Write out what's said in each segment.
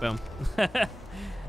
Boom.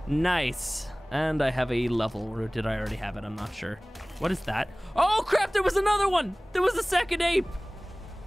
nice. And I have a level, or did I already have it? I'm not sure. What is that? Oh, crap, there was another one. There was a second ape.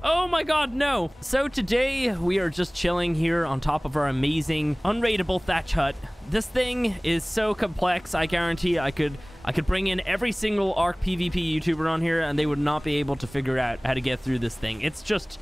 Oh my god, no. So today we are just chilling here on top of our amazing, unraidable thatch hut. This thing is so complex, I guarantee I could I could bring in every single ARK PvP YouTuber on here and they would not be able to figure out how to get through this thing. It's just,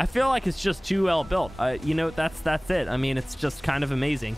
I feel like it's just too well built. Uh, you know, that's that's it. I mean, it's just kind of amazing.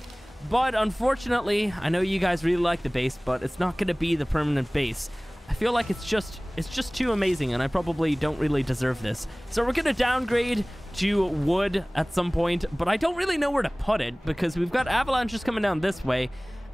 But unfortunately, I know you guys really like the base, but it's not going to be the permanent base. I feel like it's just it's just too amazing and I probably don't really deserve this. So we're going to downgrade to wood at some point, but I don't really know where to put it because we've got avalanches coming down this way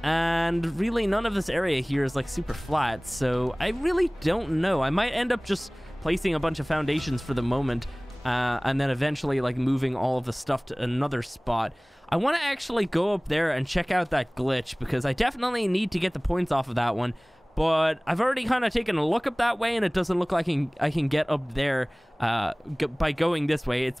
and really none of this area here is like super flat. So I really don't know. I might end up just placing a bunch of foundations for the moment uh, and then eventually like moving all of the stuff to another spot. I want to actually go up there and check out that glitch because I definitely need to get the points off of that one but I've already kind of taken a look up that way, and it doesn't look like I can, I can get up there uh, by going this way. It's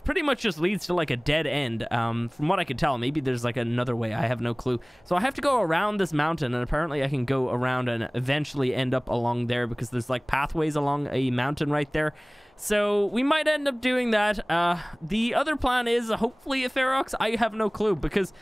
pretty much just leads to like a dead end, um, from what I can tell. Maybe there's like another way. I have no clue. So I have to go around this mountain, and apparently I can go around and eventually end up along there because there's like pathways along a mountain right there. So we might end up doing that. Uh, the other plan is hopefully a Ferox. I have no clue because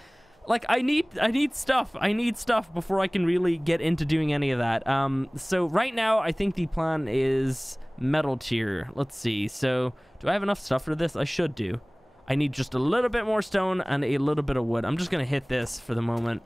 like I need I need stuff. I need stuff before I can really get into doing any of that. Um, so right now I think the plan is metal tier. Let's see. So do I have enough stuff for this? I should do. I need just a little bit more stone and a little bit of wood. I'm just gonna hit this for the moment.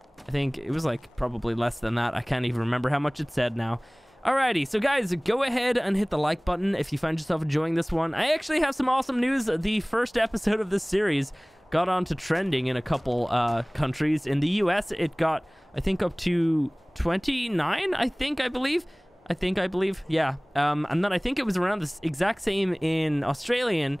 I think it was like probably less than that. I can't even remember how much it said now. Alrighty, so guys, go ahead and hit the like button if you find yourself enjoying this one. I actually have some awesome news. The first episode of this series got onto trending in a couple uh, countries. In the US, it got, I think, up to 29, I think, I believe. I think, I believe. Yeah. Um, and then I think it was around the exact same in Australian.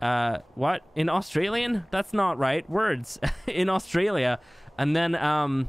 Uh, what? In Australian? That's not right. Words. in Australia. And then, um,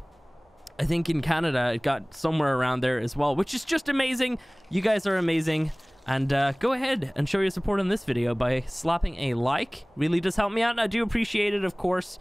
I think in Canada, it got somewhere around there as well, which is just amazing. You guys are amazing. And uh, go ahead and show your support on this video by slapping a like. Really does help me out, and I do appreciate it, of course.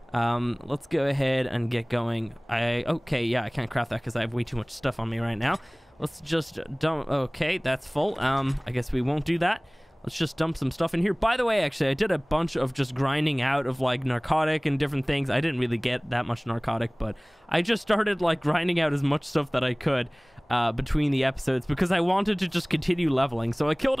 Um, let's go ahead and get going. I Okay, yeah, I can't craft that because I have way too much stuff on me right now. Let's just dump... Okay, that's full. Um, I guess we won't do that. Let's just dump some stuff in here. By the way, actually, I did a bunch of just grinding out of, like, narcotic and different things. I didn't really get that much narcotic, but I just started, like, grinding out as much stuff that I could uh, between the episodes because I wanted to just continue leveling. So I killed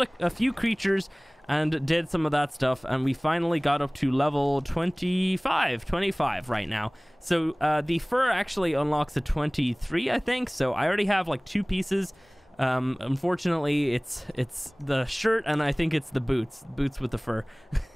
a, a, few creatures and did some of that stuff. And we finally got up to level 25, 25 right now. So uh, the fur actually unlocks at 23, I think. So I already have like two pieces. Um, unfortunately, it's it's the shirt and I think it's the boots, boots with the fur.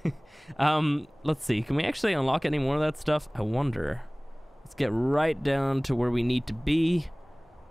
um, let's see. Can we actually unlock any more of that stuff? I wonder. Let's get right down to where we need to be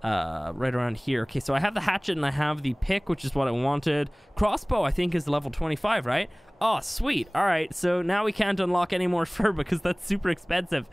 uh, right around here. Okay, so I have the hatchet and I have the pick, which is what I wanted. Crossbow, I think, is level 25, right? Oh, sweet. All right, so now we can't unlock any more fur because that's super expensive.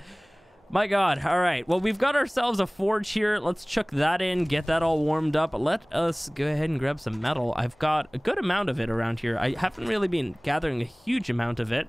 My god. All right. Well, we've got ourselves a forge here. Let's chuck that in, get that all warmed up. Let us go ahead and grab some metal. I've got a good amount of it around here. I haven't really been gathering a huge amount of it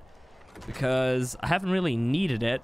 because I haven't really needed it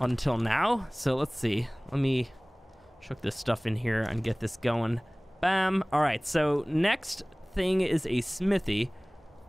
until now. So let's see. Let me chuck this stuff in here and get this going. Bam. All right, so next thing is a smithy.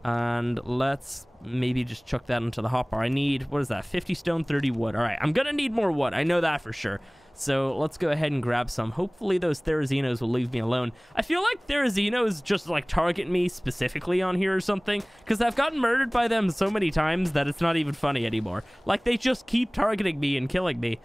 And let's maybe just chuck that into the hopper. I need, what is that, 50 stone, 30 wood. All right, I'm going to need more wood. I know that for sure. So let's go ahead and grab some. Hopefully those Therizinos will leave me alone. I feel like Therizinos just like target me specifically on here or something because I've gotten murdered by them so many times that it's not even funny anymore. Like they just keep targeting me and killing me.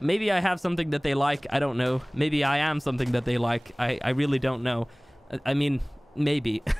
Maybe I have something that they like. I don't know. Maybe I am something that they like. I, I really don't know. I, I mean, maybe.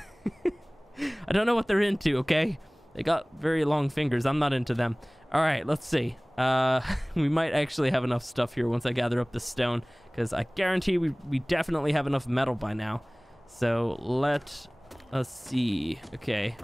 I don't know what they're into, okay? They got very long fingers. I'm not into them. All right, let's see. Uh, we might actually have enough stuff here once I gather up the stone because I guarantee we, we definitely have enough metal by now. So let us see. Okay.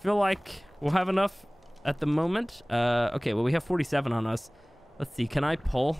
Feel like we'll have enough at the moment. Uh, okay, well, we have 47 on us. Let's see, can I pull?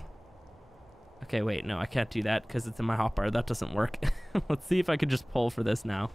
Okay, wait, no, I can't do that because it's in my hotbar. That doesn't work. Let's see if I can just pull for this now.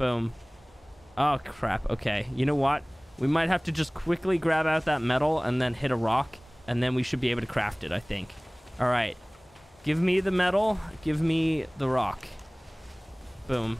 Boom. Oh, crap. Okay, you know what? We might have to just quickly grab out that metal and then hit a rock, and then we should be able to craft it, I think. All right. Give me the metal. Give me the rock. Boom.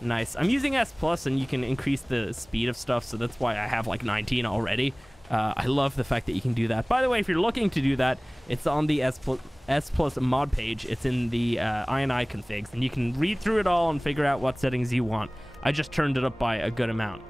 Nice. I'm using S plus, and you can increase the speed of stuff, so that's why I have like 19 already. Uh, I love the fact that you can do that. By the way, if you're looking to do that, it's on the S plus, S plus mod page. It's in the uh, INI configs, and you can read through it all and figure out what settings you want. I just turned it up by a good amount.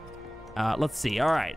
Uh, let's see. All right.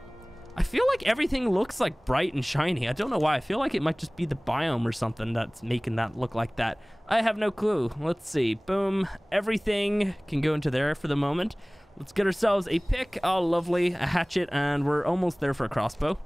I feel like everything looks like bright and shiny. I don't know why. I feel like it might just be the biome or something that's making that look like that. I have no clue. Let's see. Boom. Everything can go into there for the moment. Let's get ourselves a pick. Oh, lovely. A hatchet, and we're almost there for a crossbow.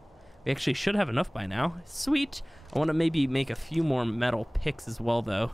We actually should have enough by now. Sweet. I want to maybe make a few more metal picks as well, though.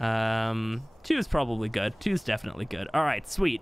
Um, two is probably good. Two is definitely good. All right, sweet.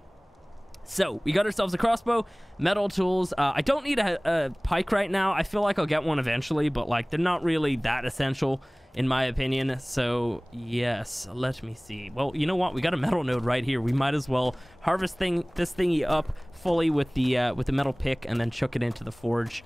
So we got ourselves a crossbow, metal tools. Uh, I don't need a, a, pike right now. I feel like I'll get one eventually, but like they're not really that essential in my opinion. So yes, let me see. Well, you know what? We got a metal node right here. We might as well harvest thing this thingy up fully with the uh, with the metal pick and then chuck it into the forge.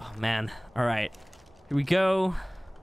Oh man. All right. Here we go.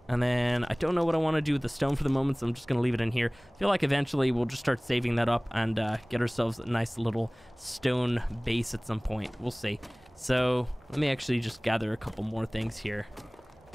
And then I don't know what I want to do with the stone for the moment, so I'm just going to leave it in here. I feel like eventually we'll just start saving that up and uh, get ourselves a nice little stone base at some point. We'll see. So let me actually just gather a couple more things here.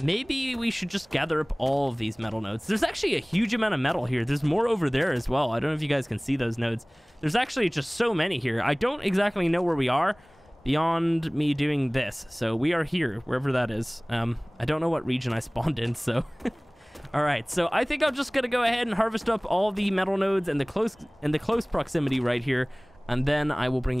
Maybe we should just gather up all of these metal nodes. There's actually a huge amount of metal here. There's more over there as well. I don't know if you guys can see those nodes. There's actually just so many here. I don't exactly know where we are beyond me doing this. So we are here, wherever that is. Um, I don't know what region I spawned in, so... all right, so I think I'm just gonna go ahead and harvest up all the metal nodes and the close and the close proximity right here, and then I will bring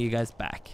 you guys back.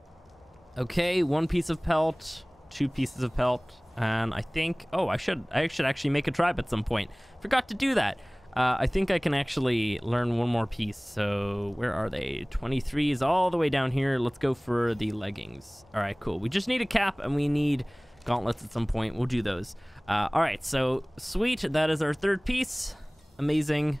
Okay, one piece of pelt, two pieces of pelt, and I think... Oh, I should I should actually make a tribe at some point. Forgot to do that. Uh, I think I can actually learn one more piece. So where are they? 23 is all the way down here. Let's go for the leggings. All right, cool. We just need a cap and we need gauntlets at some point. We'll do those. Uh, all right, so sweet. That is our third piece. Amazing.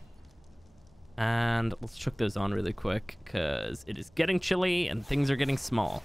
And let's chuck those on really quick because it is getting chilly and things are getting small.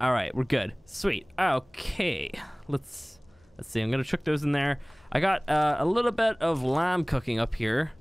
All right, we're good. Sweet. Okay, let's let's see. I'm gonna chuck those in there. I got uh, a little bit of lamb cooking up here.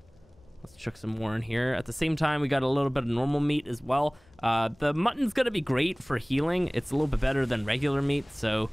Let's chuck some more in here. At the same time, we got a little bit of normal meat as well. Uh, the mutton's going to be great for healing. It's a little bit better than regular meat, so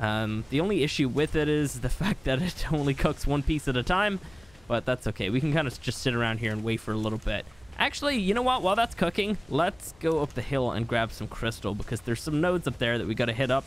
um, the only issue with it is the fact that it only cooks one piece at a time, but that's okay. We can kind of just sit around here and wait for a little bit. Actually, you know what? While that's cooking, let's go up the hill and grab some crystal because there's some nodes up there that we got to hit up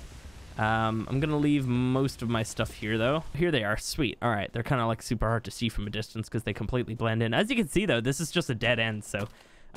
um, I'm going to leave most of my stuff here, though. Here they are. Sweet. All right. They're kind of like super hard to see from a distance because they completely blend in. As you can see, though, this is just a dead end. So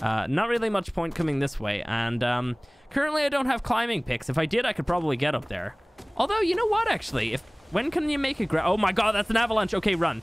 uh, not really much point coming this way. And um, currently, I don't have climbing picks. If I did, I could probably get up there. Although, you know what, actually? if When can you make a... Oh, my God. That's an avalanche. Okay, run.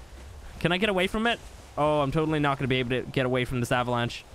Can I get away from it? Oh, I'm totally not going to be able to get away from this avalanche.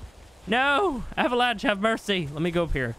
No! Avalanche, have mercy. Let me go up here.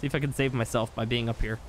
See if I can save myself by being up here.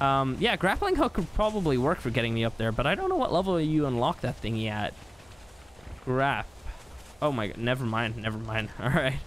Um, yeah, grappling hook would probably work for getting me up there, but I don't know what level you unlock that thingy at. Grap. Oh my god, never mind, never mind. All right.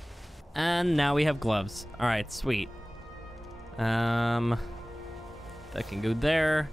And now we have gloves. All right, sweet. Um, that can go there.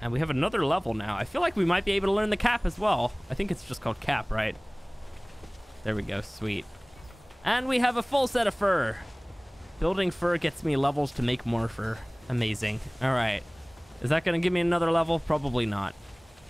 And we have another level now. I feel like we might be able to learn the cap as well. I think it's just called cap, right? There we go, sweet. And we have a full set of fur. Building fur gets me levels to make more fur. Amazing. All right. Is that going to give me another level? Probably not.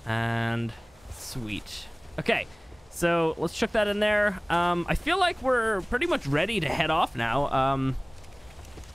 And sweet. Okay. So let's chuck that in there. Um, I feel like we're pretty much ready to head off now. Um,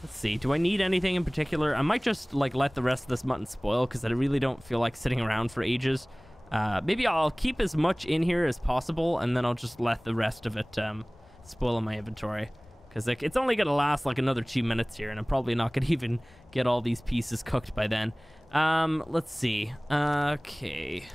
let's see. Do I need anything in particular? I might just like let the rest of this mutton spoil because I really don't feel like sitting around for ages. Uh, maybe I'll keep as much in here as possible and then I'll just let the rest of it um, spoil in my inventory. Because like, it's only going to last like another two minutes here, and I'm probably not going to even get all these pieces cooked by then. Um, let's see. Okay.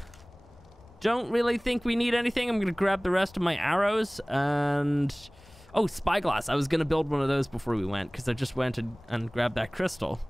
Don't really think we need anything. I'm going to grab the rest of my arrows and... Oh, spyglass. I was going to build one of those before we went because I just went and, and grabbed that crystal.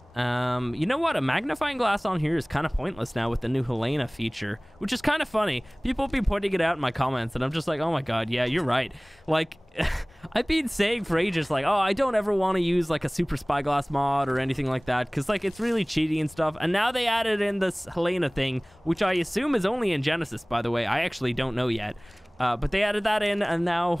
Um, you know what? A magnifying glass on here is kind of pointless now with the new Helena feature, which is kind of funny. People been pointing it out in my comments, and I'm just like, oh my god, yeah, you're right. Like, I've been saying for ages, like, oh, I don't ever want to use like a super spyglass mod or anything like that, because like it's really cheaty and stuff. And now they added in this Helena thing, which I assume is only in Genesis, by the way. I actually don't know yet, uh, but they added that in, and now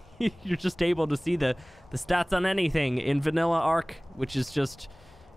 you're just able to see the the stats on anything in Vanilla Ark, which is just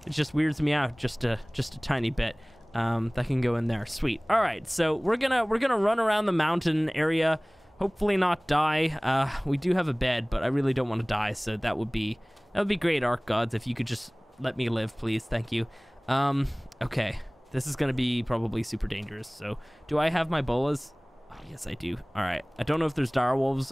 it just weirds me out just a just a tiny bit. Um, that can go in there. Sweet. All right, so we're gonna we're gonna run around the mountain area. Hopefully not die. Uh, we do have a bed, but I really don't want to die. So that would be that would be great, Ark Gods, if you could just let me live, please. Thank you. Um, okay, this is gonna be probably super dangerous. So do I have my bolas? Oh, yes, I do. All right. I don't know if there's dire wolves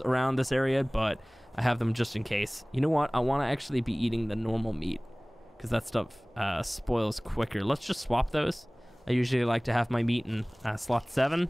around this area, but I have them just in case. You know what? I want to actually be eating the normal meat because that stuff uh, spoils quicker. Let's just swap those. I usually like to have my meat in uh, slot 7.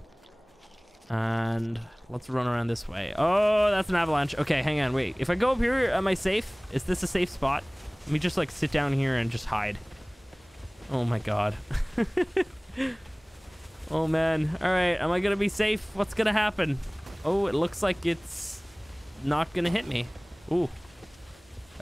And let's run around this way. Oh, that's an avalanche. Okay, hang on. Wait. If I go up here, am I safe? Is this a safe spot? Let me just like sit down here and just hide. Oh my god. oh man. All right. Am I going to be safe? What's going to happen? Oh, it looks like it's not going to hit me. Ooh.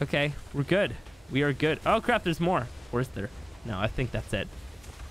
Okay. We're good. We are good. Oh, crap, there's more. Where's there? No, I think that's it.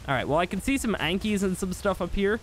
All right, well, I can see some Ankies and some stuff up here.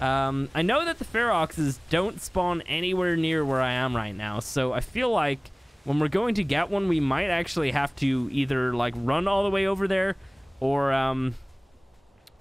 Um, I know that the Feroxes don't spawn anywhere near where I am right now, so I feel like when we're going to get one, we might actually have to either, like, run all the way over there or, um,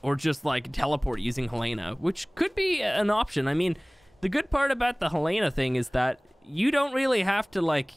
or just, like, teleport using Helena, which could be an option. I mean, the good part about the Helena thing is that you don't really have to, like,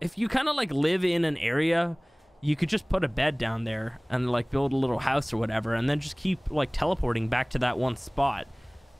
if you kind of, like, live in an area you could just put a bed down there and like build a little house or whatever and then just keep like teleporting back to that one spot.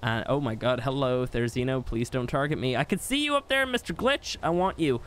Uh, oh my god hello Therizino please don't target me. I could see you up there Mr. Glitch. I want you.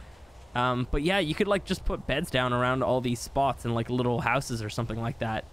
Um, but yeah you could like just put beds down around all these spots and like little houses or something like that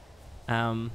um,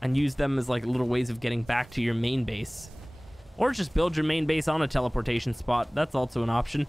and use them as like little ways of getting back to your main base. Or just build your main base on a teleportation spot. That's also an option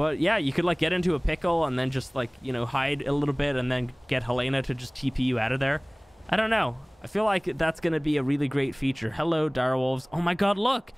but yeah, you could like get into a pickle and then just like, you know, hide a little bit and then get Helena to just TP you out of there. I don't know. I feel like that's going to be a really great feature. Hello, direwolves. Oh my god, look.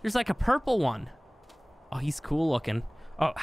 There's like a purple one. Oh, he's cool looking. Oh,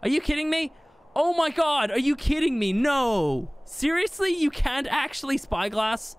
are you kidding me? Oh my god, are you kidding me? No. Seriously? You can't actually spyglass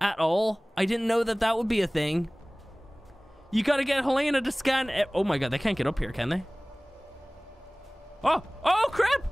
at all? I didn't know that that would be a thing. You gotta get Helena to scan... Oh my god, they can't get up here, can they? Oh, oh, crap.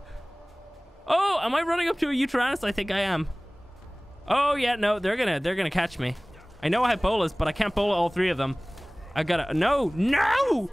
Oh, am I running up to a Yutyrannus? I think I am. Oh, yeah, no, they're gonna, they're gonna catch me. I know I have bolas, but I can't bola all three of them. I gotta, no, no!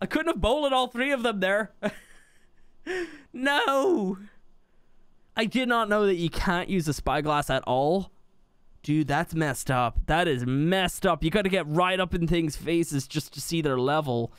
I couldn't have bowled all three of them there. no! I did not know that you can't use a spyglass at all. Dude, that's messed up. That is messed up. You gotta get right up in things' faces just to see their level.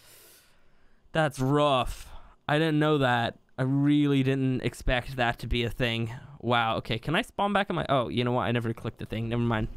That's rough. I didn't know that. I really didn't expect that to be a thing. Wow, okay. Can I spawn back on my... Oh, you know what? I never clicked the thing. Never mind.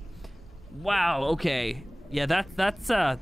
Wow, okay. Yeah, that, that's... uh.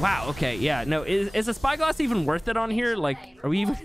Wow, okay. Yeah, no. Is, is a spyglass even worth it on here? Like, are we even...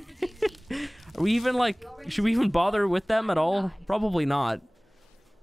are we even, like... Should we even bother with them at all? Probably not.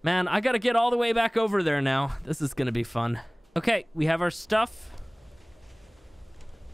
Man, I gotta get all the way back over there now. This is gonna be fun. Okay, we have our stuff.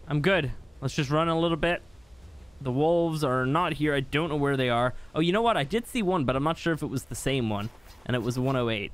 I'm good. Let's just run a little bit. The wolves are not here. I don't know where they are. Oh, you know what? I did see one, but I'm not sure if it was the same one. And it was 108.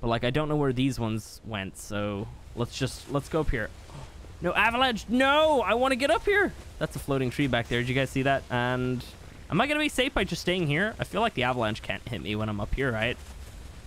But, like, I don't know where these ones went. So, let's just... Let's go up here. No, avalanche! No! I want to get up here! That's a floating tree back there. Did you guys see that? And... Am I going to be safe by just staying here? I feel like the avalanche can't hit me when I'm up here, right?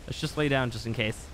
Let's just lay down just in case.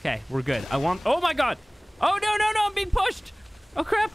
Okay, we're good. I want... Oh, my God! Oh, no, no, no, I'm being pushed. Oh, crap.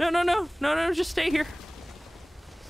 No, no, no, no, no, just stay here.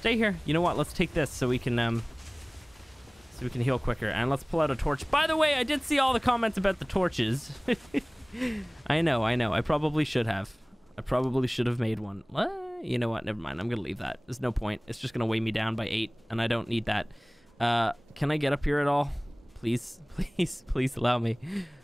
Stay here. You know what? Let's take this so we can, um, so we can heal quicker. And let's pull out a torch. By the way, I did see all the comments about the torches. I know, I know. I probably should have. I probably should have made one. you know what? Never mind. I'm going to leave that. There's no point. It's just going to weigh me down by eight, and I don't need that. Uh, can I get up here at all? Please, please, please allow me.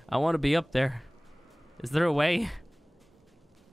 I want to be up there. Is there a way?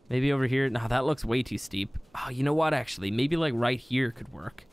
Maybe over here? No, that looks way too steep. Oh, you know what, actually? Maybe, like, right here could work.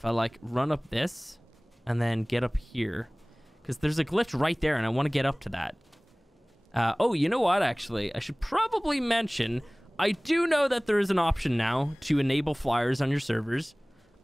if I like run up this and then get up here because there's a glitch right there and I want to get up to that. Uh, oh, you know what? Actually, I should probably mention I do know that there is an option now to enable flyers on your servers.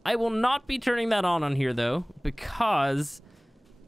I will not be turning that on on here though because,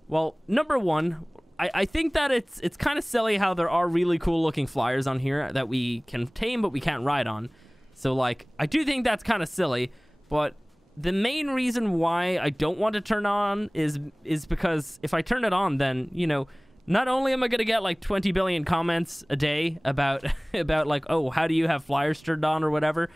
well, number one, I, I think that it's it's kind of silly how there are really cool looking flyers on here that we can tame but we can't ride on. So like, I do think that's kind of silly, but the main reason why I don't want to turn on is is because if I turn it on, then you know, not only am I gonna get like 20 billion comments a day about about like, oh, how do you have flyers turned on or whatever,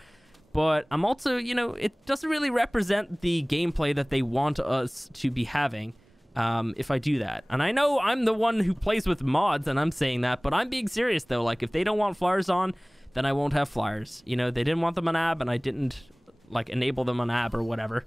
but I'm also, you know, it doesn't really represent the gameplay that they want us to be having. Um, if I do that. And I know I'm the one who plays with mods and I'm saying that, but I'm being serious though. Like if they don't want flyers on, then I won't have flyers. You know, they didn't want them on ab and I didn't like enable them on ab or whatever.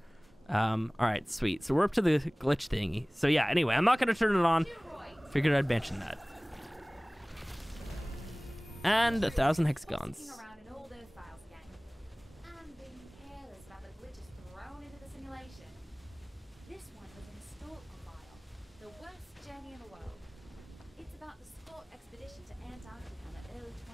Um, all right, sweet. So we're up to the glitch thingy. So yeah, anyway, I'm not going to turn it on. Figured I'd mention that. And a thousand hexagons.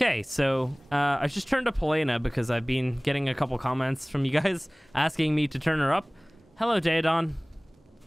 Okay, so uh, I just turned up Helena because I've been getting a couple comments from you guys asking me to turn her up. Hello, Daedon.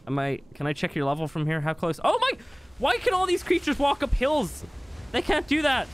Am I? Can I check your level from here? How close? Oh my! Why can all these creatures walk up hills? They can't do that.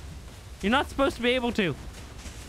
You're not supposed to be able to.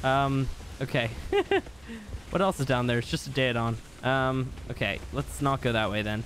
Um. Okay. what else is down there? It's just a Daedon. Um. Okay. Let's not go that way then.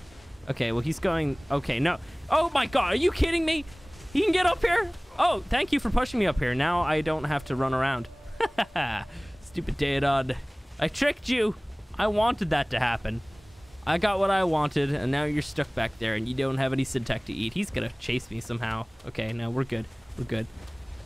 Okay. Well, he's going. Okay. No. Oh my God! Are you kidding me? He can get up here? Oh, thank you for pushing me up here. Now I don't have to run around. Stupid Daedon. I tricked you. I wanted that to happen. I got what I wanted, and now you're stuck back there, and you don't have any Syntac to eat. He's gonna chase me somehow. Okay, no, we're good. We're good.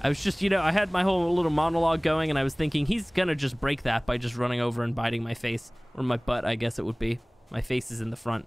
I was just, you know, I had my whole little monologue going, and I was thinking he's gonna just break that by just running over and biting my face. Or my butt, I guess it would be. My face is in the front.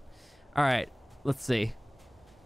All right, let's see.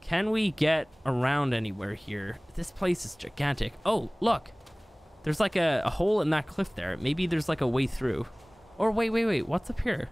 Can we get around anywhere here? This place is gigantic. Oh, look. There's like a, a hole in that cliff there. Maybe there's like a way through. Or wait, wait, wait. What's up here?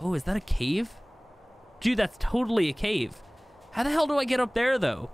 Oh, is that a cave? Dude, that's totally a cave. How the hell do I get up there, though?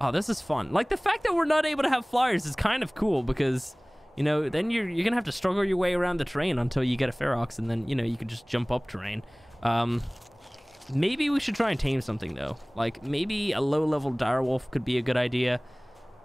Oh, this is fun. Like, the fact that we're not able to have flyers is kind of cool because, you know, then you're, you're going to have to struggle your way around the terrain until you get a Ferox, and then, you know, you can just jump up terrain. Um, Maybe we should try and tame something, though. Like, maybe a low-level direwolf could be a good idea.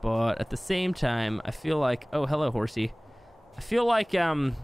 But at the same time, I feel like... Oh, hello, horsey. I feel like um,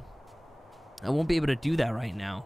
I won't be able to do that right now.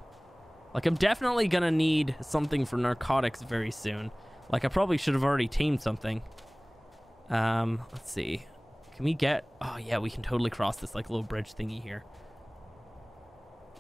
Like, I'm definitely going to need something for narcotics very soon. Like, I probably should have already tamed something. Um, let's see. Can we get... Oh, yeah, we can totally cross this, like, little bridge thingy here.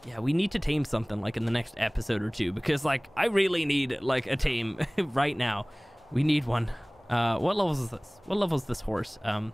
Yeah, we need to tame something like in the next episode or two because like I really need like a tame right now. We need one. Uh, what level is this? What level is this horse? Um,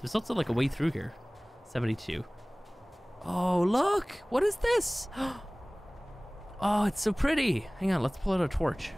there's also like a way through here. 72. Oh, look! What is this? Oh, it's so pretty. Hang on, let's pull out a torch.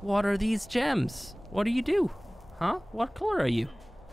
What are these gems? What do you do? Huh? What color are you?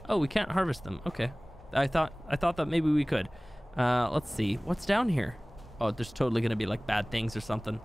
Oh, we can't harvest them. Okay. I thought I thought that maybe we could. Uh, let's see. What's down here? Oh, there's totally going to be like bad things or something.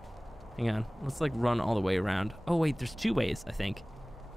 Hang on. Let's like run all the way around. Oh, wait, there's two ways, I think.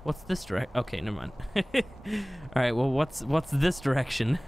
What's this direct? Okay, never mind. all right, well, what's what's this direction?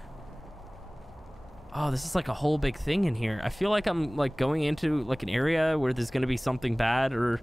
Oh, this is like a whole big thing in here. I feel like I'm like going into like an area where there's going to be something bad or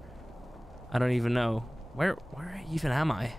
I don't even know. Where where even am I?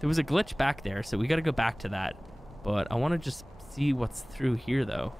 There was a glitch back there, so we got to go back to that. But I want to just see what's through here though.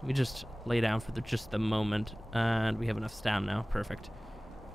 Let me just lay down for the, just the moment. And we have enough stamina now. Perfect.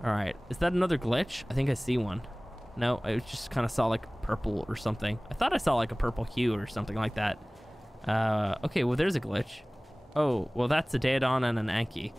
All right. Is that another glitch? I think I see one. No, I just kind of saw like purple or something. I thought I saw like a purple hue or something like that. Uh, okay, well, there's a glitch. Oh, well, that's a Daedon and an Anky.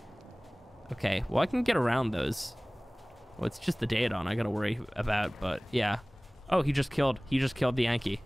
Okay, well, I can get around those. Well, it's just the Daedon I gotta worry about, but yeah. Oh, he just killed, he just killed the Anky.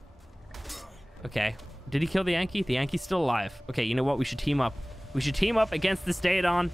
Okay. Did he kill the Anky? The Anky's still alive. Okay, you know what? We should team up. We should team up against this Daedon.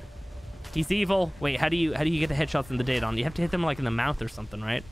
He's evil. Wait, how do you how do you get the headshots in the Daedon? You have to hit them like in the mouth or something, right?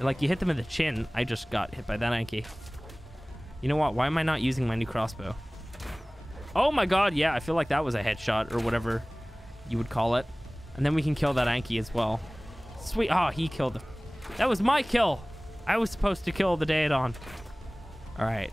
Like you hit them in the chin. I just got hit by that Yankee. You know what? Why am I not using my new crossbow? Oh my god, yeah, I feel like that was a headshot or whatever you would call it. And then we can kill that Anky as well. Sweet. Oh, he killed him. That was my kill. I was supposed to kill the Daedon. All right.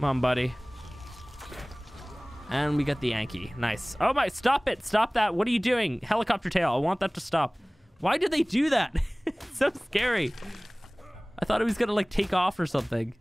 Come on, buddy. And we got the Anky. Nice. Oh my, stop it. Stop that. What are you doing? Helicopter tail. I want that to stop. Why did they do that? so scary. I thought it was going to like take off or something.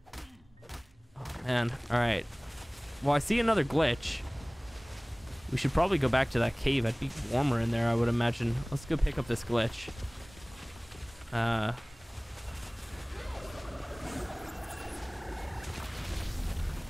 Oh, man. All right. Well, I see another glitch. We should probably go back to that cave. I'd be warmer in there, I would imagine. Let's go pick up this glitch. Uh...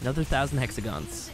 Another thousand hexagons.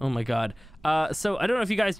Oh my god. Uh, so I don't know if you guys...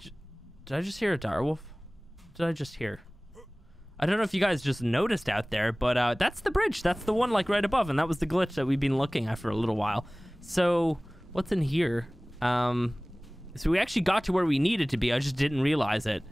Did I just hear a direwolf? Did I just hear? I don't know if you guys just noticed out there, but uh, that's the bridge. That's the one like right above, and that was the glitch that we've been looking at for a little while. So what's in here? Um, so we actually got to where we needed to be. I just didn't realize it.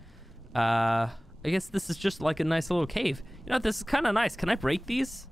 Uh, I guess this is just like a nice little cave. You know, this is kind of nice. Can I break these?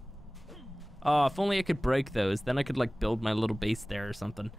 Oh, if only I could break those. Then I could like build my little base there or something.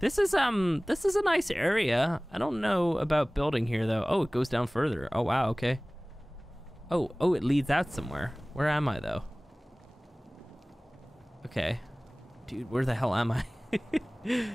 This is um this is a nice area. I don't know about building here though. Oh, it goes down further. Oh wow, okay. Oh, oh, it leads out somewhere. Where am I though? Okay. Dude, where the hell am I?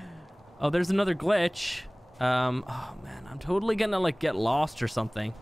oh, there's another glitch. Um, oh man, I'm totally gonna like get lost or something.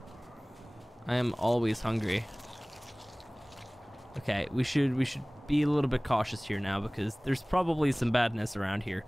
I am always hungry. Okay, we should we should be a little bit cautious here now because there's probably some badness around here.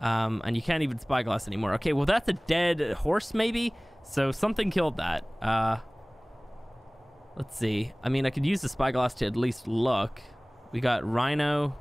Um, and you can't even spyglass anymore. Okay, well, that's a dead horse, maybe? So something killed that. Uh, let's see. I mean, I could use the spyglass to at least look. We got rhino.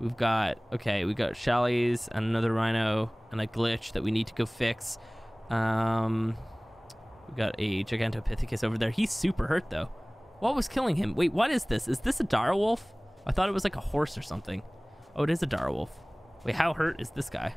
We've got, okay, we got chalets and another rhino and a glitch that we need to go fix. Um, we got a Gigantopithecus over there. He's super hurt, though. What was killing him? Wait, what is this? Is this a direwolf? I thought it was like a horse or something. Oh, it is a direwolf. Wait, how hurt is this guy?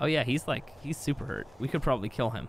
Oh yeah, he's like, he's super hurt. We could probably kill him.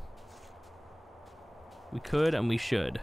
We could and we should.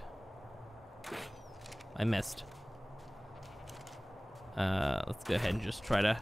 I missed. Uh, let's go ahead and just try to...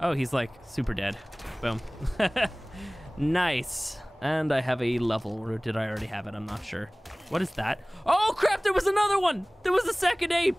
Oh, he's like super dead. Boom. nice. And I have a level, or did I already have it? I'm not sure. What is that? Oh crap, there was another one! There was a second ape!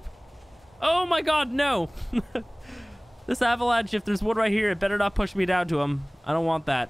Oh my god, no! This avalanche, if there's one right here, it better not push me down to him. I don't want that.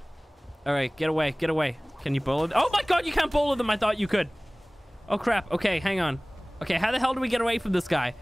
All right, get away, get away. Can you bowl Oh my god, you can't bowl them. I thought you could. Oh crap. Okay, hang on. Okay, how the hell do we get away from this guy?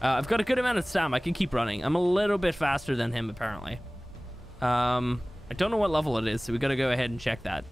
Uh, I've got a good amount of stamina. I can keep running. I'm a little bit faster than him, apparently. Um, I don't know what level it is, so we got to go ahead and check that.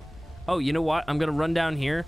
Oh, you know what? I'm going to run down here.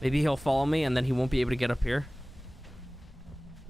Maybe he'll follow me, and then he won't be able to get up here.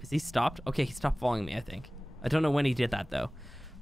Is he stopped? Okay, he stopped following me, I think. I don't know when he did that, though.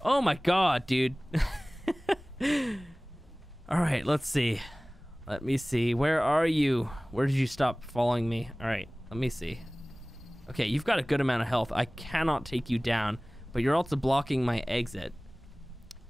Oh my god, dude. All right, let's see. Let me see. Where are you? Where did you stop following me? All right, let me see. Okay, you've got a good amount of health. I cannot take you down, but you're also blocking my exit.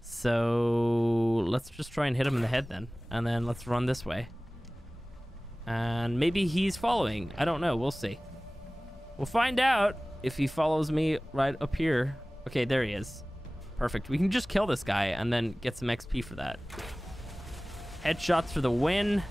So let's just try and hit him in the head then. And then let's run this way. And maybe he's following. I don't know. We'll see. We'll find out if he follows me right up here. Okay, there he is. Perfect. We can just kill this guy and then get some XP for that. Headshots for the win.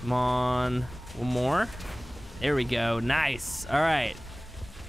Come on. One more. There we go. Nice. All right.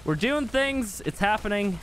We're doing things. It's happening.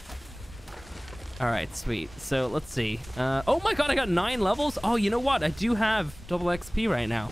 All right, sweet. So let's see. Uh, oh my god, I got nine levels. Oh, you know what? I do have double XP right now.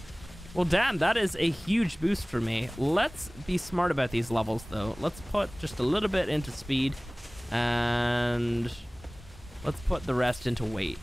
Well, damn, that is a huge boost for me. Let's be smart about these levels, though. Let's put just a little bit into speed. And Let's put the rest into weight.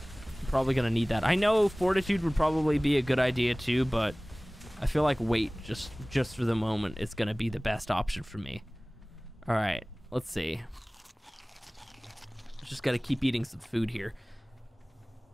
Probably going to need that. I know fortitude would probably be a good idea too, but I feel like wait just just for the moment is gonna be the best option for me. All right, let's see. Just gotta keep eating some food here.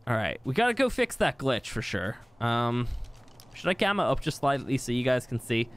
All right, we gotta go fix that glitch for sure. Um, should I gamma up just slightly so you guys can see?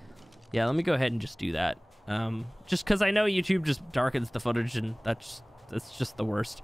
Yeah, let me go ahead and just do that. Um, just because I know YouTube just darkens the footage and that's that's just the worst.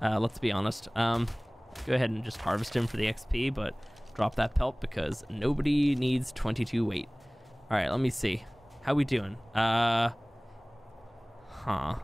Uh, let's be honest. Um, go ahead and just harvest him for the XP, but drop that pelt because nobody needs 22 weight. All right, let me see. How we doing? Uh, huh.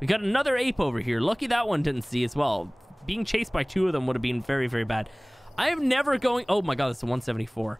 We got another ape over here. Lucky that one didn't see as well. Being chased by two of them would have been very, very bad. I am never going. Oh my god, it's a 174.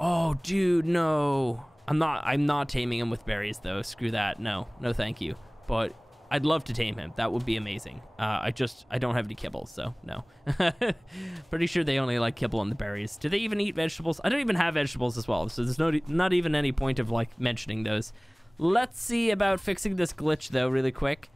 Oh, dude, no. I'm not. I'm not taming him with berries though. Screw that. No, no, thank you. But I'd love to tame him. That would be amazing. Uh, I just, I don't have any kibble, so no. Pretty sure they only like kibble on the berries. Do they even eat vegetables? I don't even have vegetables as well, so there's no, not even any point of like mentioning those. Let's see about fixing this glitch though, really quick.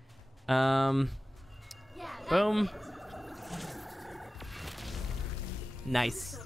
Um, boom. Nice.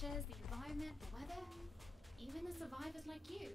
Creatures, the environment, the weather, even the survivors like you.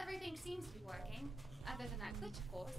Everything seems to be working, other than that glitch, of course.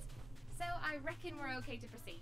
So I reckon we're okay to proceed.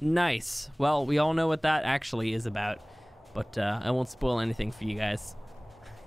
Nice. Well, we all know what that actually is about, but uh, I won't spoil anything for you guys.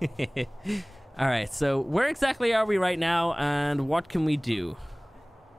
all right, so where exactly are we right now, and what can we do?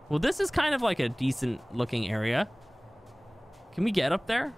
Well, this is kind of like a decent looking area. Can we get up there?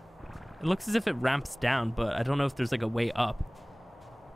It looks as if it ramps down, but I don't know if there's like a way up.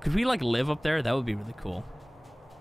Could we like live up there? That would be really cool.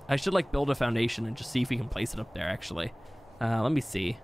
I should like build a foundation and just see if we can place it up there actually. Uh, let me see.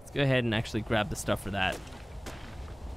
Let's go ahead and actually grab the stuff for that.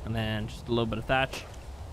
And then just a little bit of thatch.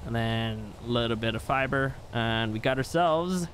And then a little bit of fiber. And we got ourselves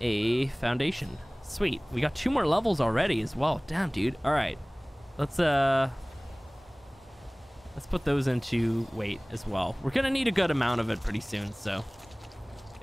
a foundation. Sweet. We got two more levels already as well. Damn, dude. All right. Let's, uh, Let's put those into weight as well. We're going to need a good amount of it pretty soon, so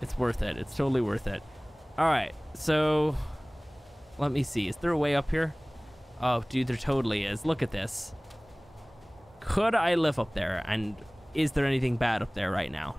it's worth it. It's totally worth it. All right, so let me see. Is there a way up here? Oh, dude, there totally is. Look at this. Could I live up there? And is there anything bad up there right now?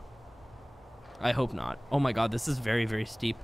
I hope not. Oh my god, this is very, very steep.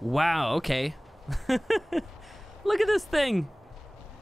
Wow, okay. Look at this thing.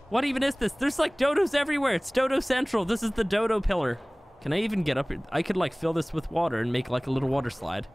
What even is this? There's like dodos everywhere. It's Dodo Central. This is the Dodo pillar. Can I even get up here? I could like fill this with water and make like a little water slide.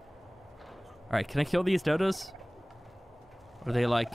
All right, can I kill these dodos? Are they like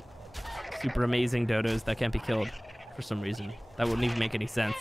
super amazing dodos that can't be killed for some reason? That wouldn't even make any sense.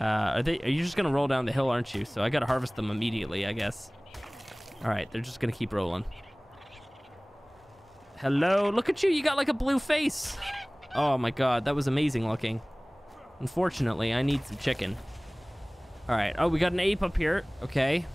Uh, are they? Are you just gonna roll down the hill, aren't you? So I gotta harvest them immediately, I guess. All right, they're just gonna keep rolling. Hello, look at you. You got like a blue face. Oh my god, that was amazing looking. Unfortunately, I need some chicken. All right. Oh, we got an ape up here. Okay.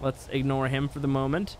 Let's ignore him for the moment.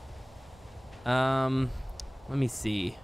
Um, let me see.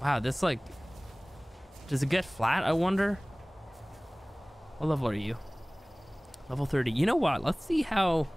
Wow, this like... Does it get flat, I wonder? What level are you? Level 30. You know what? Let's see how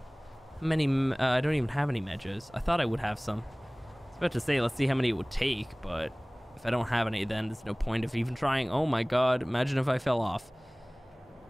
many... Uh, I don't even have any medjas. I thought I would have some. I was about to say, let's see how many it would take, but if I don't have any, then there's no point of even trying. Oh my god, imagine if I fell off.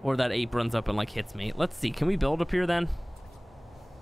Or that ape runs up and like hits me. Let's see, can we build up here then?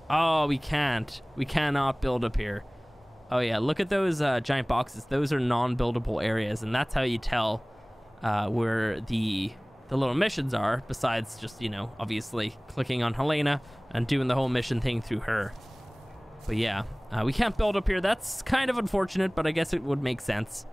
Oh, we can't. We cannot build up here. Oh yeah, look at those uh, giant boxes. Those are non-buildable areas, and that's how you tell uh, where the the little missions are, besides just, you know, obviously clicking on Helena and doing the whole mission thing through her. But yeah, uh, we can't build up here. That's kind of unfortunate, but I guess it would make sense.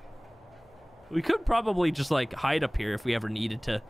We could probably just like hide up here if we ever needed to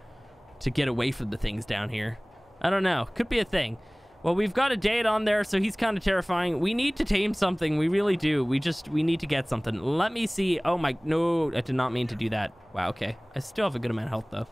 to get away from the things down here. I don't know. Could be a thing. Well, we've got a Daedon there, so he's kind of terrifying. We need to tame something. We really do. We just, we need to get something. Let me see. Oh my, no, I did not mean to do that. Wow, okay. I still have a good amount of health, though.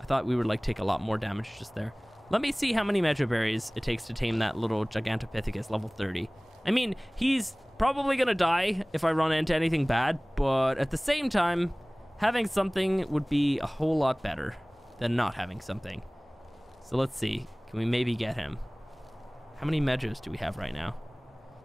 I thought we would, like, take a lot more damage just there. Let me see how many Medja berries it takes to tame that little Gigantopithecus level 30. I mean, he's probably going to die if I run into anything bad, but at the same time, having something would be a whole lot better than not having something. So let's see. Can we maybe get him? How many Medjas do we have right now?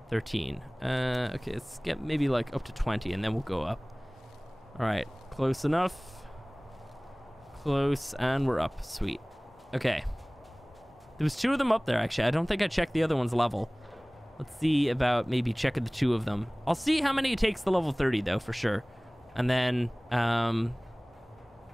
13. Uh, okay, let's get maybe like up to 20 and then we'll go up. All right, Close enough. Close, and we're up. Sweet. Okay. There was two of them up there, actually. I don't think I checked the other one's level. Let's see about maybe checking the two of them. I'll see how many it takes the level 30, though, for sure. And then, um,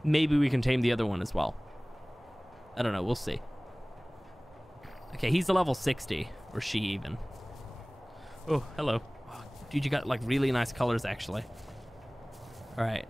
maybe we can tame the other one as well. I don't know. We'll see. Okay, he's a level 60. Or she, even. Oh, hello. Oh, dude, you got, like, really nice colors, actually. All right.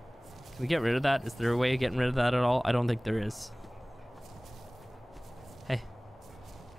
Can we get rid of that? Is there a way of getting rid of that at all? I don't think there is. Hey.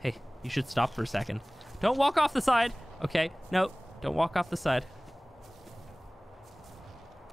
Hey, you should stop for a second. Don't walk off the side. Okay. No, don't walk off the side.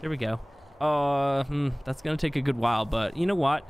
There we go. Uh, hmm, that's gonna take a good while, but you know what?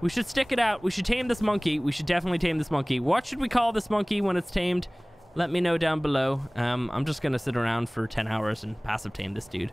We should stick it out. We should tame this monkey. We should definitely tame this monkey. What should we call this monkey when it's tamed? Let me know down below. Um, I'm just gonna sit around for 10 hours and passive tame this dude.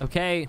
Okay,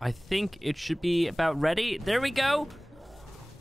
I think it should be about ready. There we go.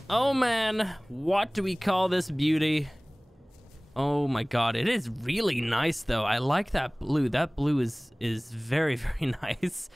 Oh man, what do we call this beauty? Oh my god, it is really nice though. I like that blue. That blue is is very very nice.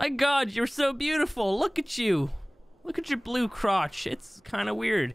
My god, you're so beautiful. Look at you. Look at your blue crotch. It's kind of weird.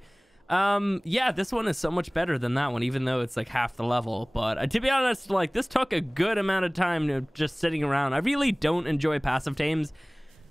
Um, yeah, this one is so much better than that one, even though it's like half the level. But uh, to be honest, like this took a good amount of time to just sitting around. I really don't enjoy passive tames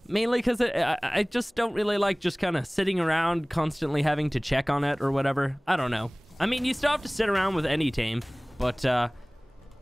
mainly because I, I just don't really like just kind of sitting around constantly having to check on it or whatever. I don't know. I mean, you still have to sit around with any tame, but uh,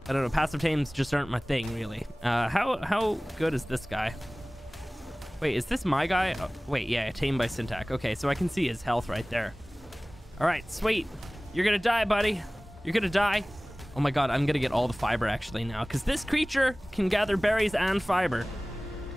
I don't know. Passive tames just aren't my thing, really. Uh, how how good is this guy? Wait, is this my guy? Oh, wait, yeah, tamed by Syntac. Okay, so I can see his health right there. All right, sweet. You're gonna die, buddy. You're gonna die. Oh my god, I'm gonna get all the fiber actually now, because this creature can gather berries and fiber.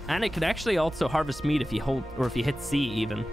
And it could actually also harvest meat if you hold, or if you hit C even.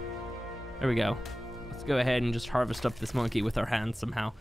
There we go. Let's go ahead and just harvest up this monkey with our hands somehow.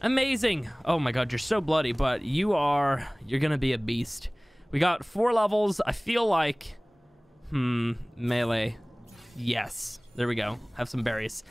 Amazing. Oh my god, you're so bloody, but you are, you're gonna be a beast. We got four levels. I feel like, hmm, melee. Yes. There we go. Have some berries.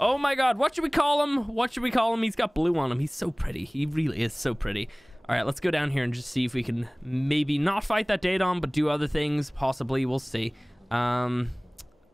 Oh my god, what should we call him? What should we call him? He's got blue on him. He's so pretty. He really is so pretty. All right, let's go down here and just see if we can maybe not fight that Daedon, but do other things. Possibly, we'll see. Um,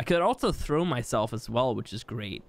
I could also throw myself as well, which is great.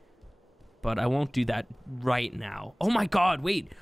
But I won't do that right now. Oh my god, wait.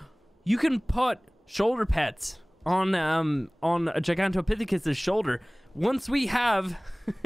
You can put shoulder pets on um on a Gigantopithecus' shoulder. Once we have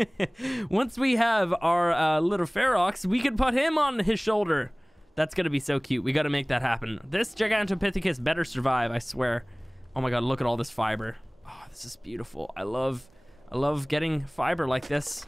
once we have our uh, little Ferox, we can put him on his shoulder. That's gonna be so cute. We gotta make that happen. This Gigantopithecus better survive, I swear. Oh my god, look at all this fiber. Oh, this is beautiful. I love, I love getting fiber like this.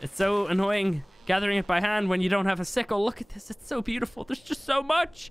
It's so annoying gathering it by hand when you don't have a sickle. Look at this, it's so beautiful. There's just so much.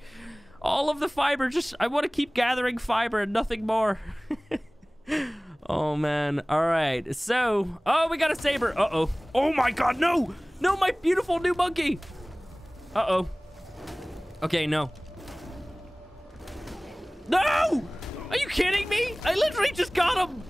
All of the fiber, just, I wanna keep gathering fiber and nothing more. oh man, all right. So, oh, we got a saber. Uh-oh. Oh my god, no! No, my beautiful new monkey! Uh-oh. Okay, no. No! Are you kidding me? I literally just got him.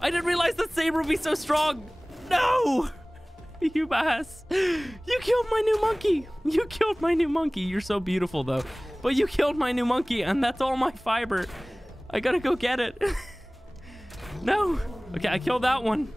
I didn't realize that Saber would be so strong. No! You ass. You killed my new monkey. You killed my new monkey. You're so beautiful, though. But you killed my new monkey, and that's all my fiber. I gotta go get it. no. Okay, I killed that one.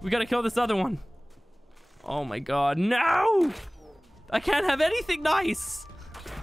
We gotta kill this other one. Oh my god. No! I can't have anything nice.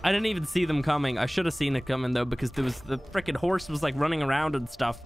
I didn't even see them coming. I should have seen it coming though because there was the freaking horse was like running around and stuff.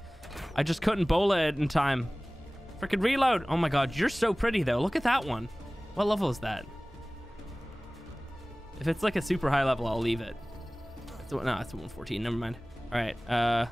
I just couldn't bola it in time. Freaking reload. Oh my god, you're so pretty though. Look at that one. What level is that? If it's like a super high level, I'll leave it. It's, no, it's 114. Never mind. All right. Uh,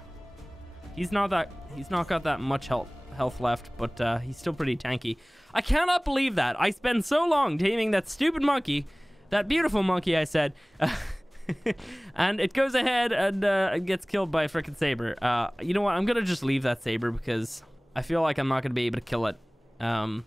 he's not that. He's not got that much health health left, but uh, he's still pretty tanky. I cannot believe that. I spent so long taming that stupid monkey that beautiful monkey, I said. and it goes ahead and uh, gets killed by a freaking saber. Uh, you know what? I'm gonna just leave that saber because I feel like I'm not gonna be able to kill it. Um.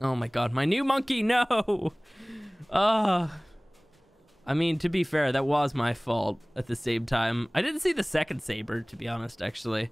Oh my god, my new monkey! No. I mean, to be fair, that was my fault at the same time. I didn't see the second saber, to be honest, actually.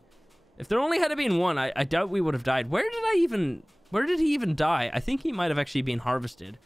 If there only had been one, I, I doubt we would have died. Where did I even... Where did he even die? I think he might have actually been harvested.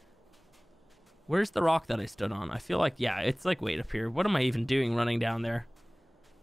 Where's the rock that I stood on? I feel like, yeah, it's like way up here. What am I even doing running down there?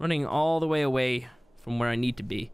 Running all the way away from where I need to be.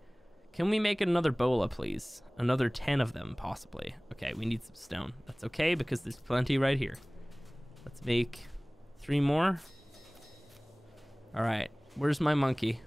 Can we make another bola, please? Another 10 of them, possibly. Okay, we need some stone. That's okay, because there's plenty right here. Let's make three more. All right, where's my monkey?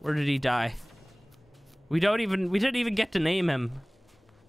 Where did he die? We don't even, we didn't even get to name him.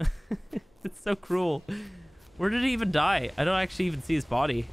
it's so cruel. Where did he even die? I don't actually even see his body.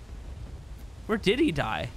Where did he die?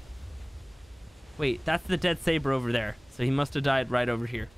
Wait, that's the dead saber over there. So he must have died right over here.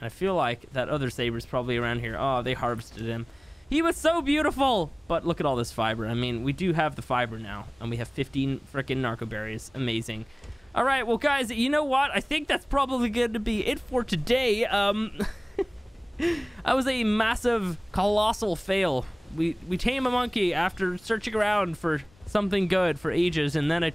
I feel like that other saber's probably around here. Oh, they harvested him. He was so beautiful! But look at all this fiber. I mean, we do have the fiber now. And we have 15 freaking narco berries. Amazing. All right, well, guys, you know what? I think that's probably going to be it for today. Um, that was a massive, colossal fail. We, we tame a monkey after searching around for something good for ages, and then it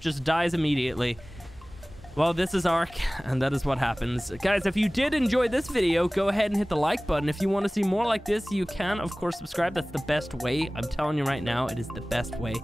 just dies immediately. Well, this is Ark, and that is what happens. Guys, if you did enjoy this video, go ahead and hit the like button. If you want to see more like this, you can, of course, subscribe. That's the best way. I'm telling you right now, it is the best way.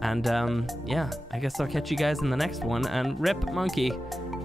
And, um, yeah, I guess I'll catch you guys in the next one. And rip monkey.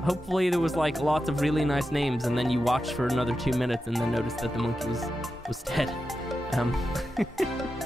Hopefully there was, like, lots of really nice names, and then you watch for another two minutes and then notice that the monkey was, was dead. Um,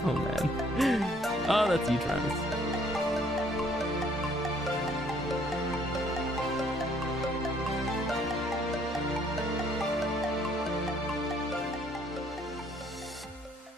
oh, man. Oh, that's you, Travis.